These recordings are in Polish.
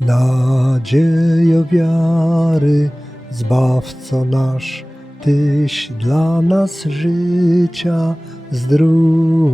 Nadziejo wiary, Zbawco nasz, Tyś dla nas życia zdrój.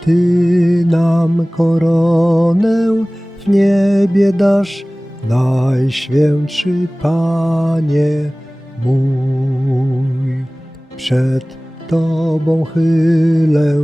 Ty nam koronę w niebie dasz, Najświętszy Panie mój. Przed Tobą chylę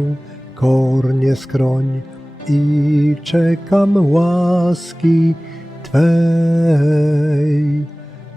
kornie skroń i czekam łaski Twej.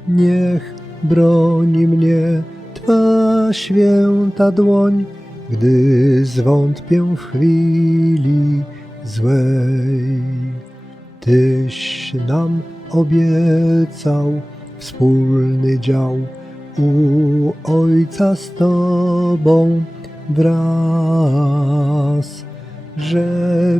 Niech broni mnie Twa święta dłoń, gdy zwątpię w chwili złej. Tyś nam obiecał wspólny dział u Ojca z Tobą wraz, że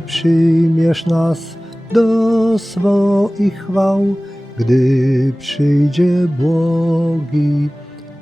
przyjmiesz nas do swoich chwał, gdy przyjdzie błogi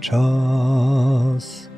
czas.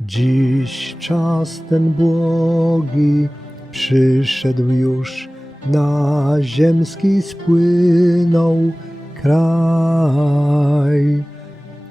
Dziś czas ten błogi przyszedł już, na ziemski spłynął kraj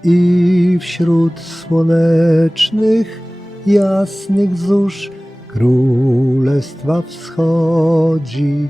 i wśród słonecznych, jasnych zórz królestwa wschodzi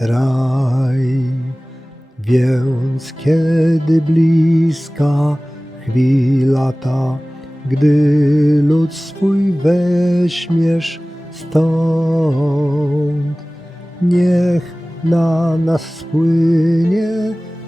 raj. Więc kiedy bliska chwila ta, gdy lud swój weźmiesz stąd, niech na nas spłynie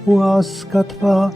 łaska Twa,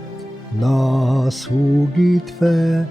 na sługi Twe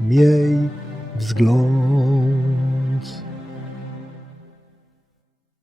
miej wzgląd.